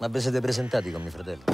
Ma vi siete presentati con mio fratello?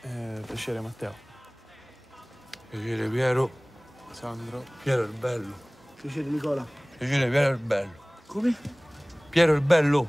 Eh, piacere Matteo. Piacere Piero. Sandro. Piero il bello. Piacere Nicola. Piacere Piero il bello. Come? Piero il bello.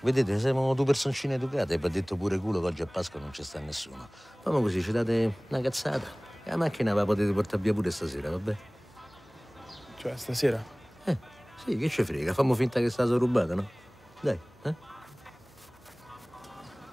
Vedete, siamo due personcine educate e vi ha detto pure culo che oggi a Pasqua non ci sta nessuno. Famo così, ci date una cazzata. E la macchina la potete portare via pure stasera, vabbè? Cioè, stasera? Eh, sì, che ci frega, fammo finta che è stata rubata, no? Dai, eh?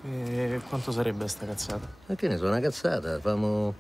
E quanto sarebbe sta cazzata? Ma che ne so, una cazzata, famo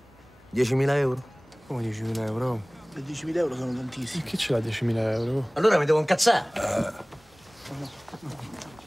10.000 euro. Come 10.000 euro? Le 10.000 euro sono E tantissimi. chi ce l'ha 10.000 euro? Allora mi devo incazzare.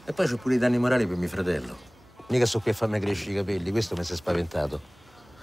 E poi c'ho pure i danni morali per mio fratello. Mica sto qui a farmi crescere i capelli, questo mi si è spaventato.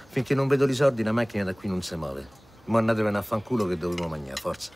Finché non vedo i soldi, la macchina da qui non si muove. Ma andatevene a fanculo che dovevo mangiare, forza.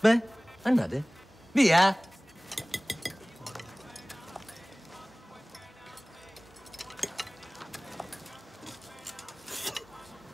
Beh, andate. Via!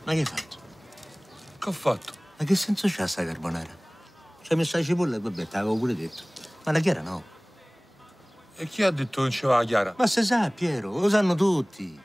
Ma che hai fatto? Che ho fatto? Ma che senso c'ha sta carbonara? Ci hai messo la cipolla e vabbè, te l'avevo pure detto. Ma la chiara no. E chi ha detto che non va la chiara? Ma se sa, Piero, lo sanno tutti.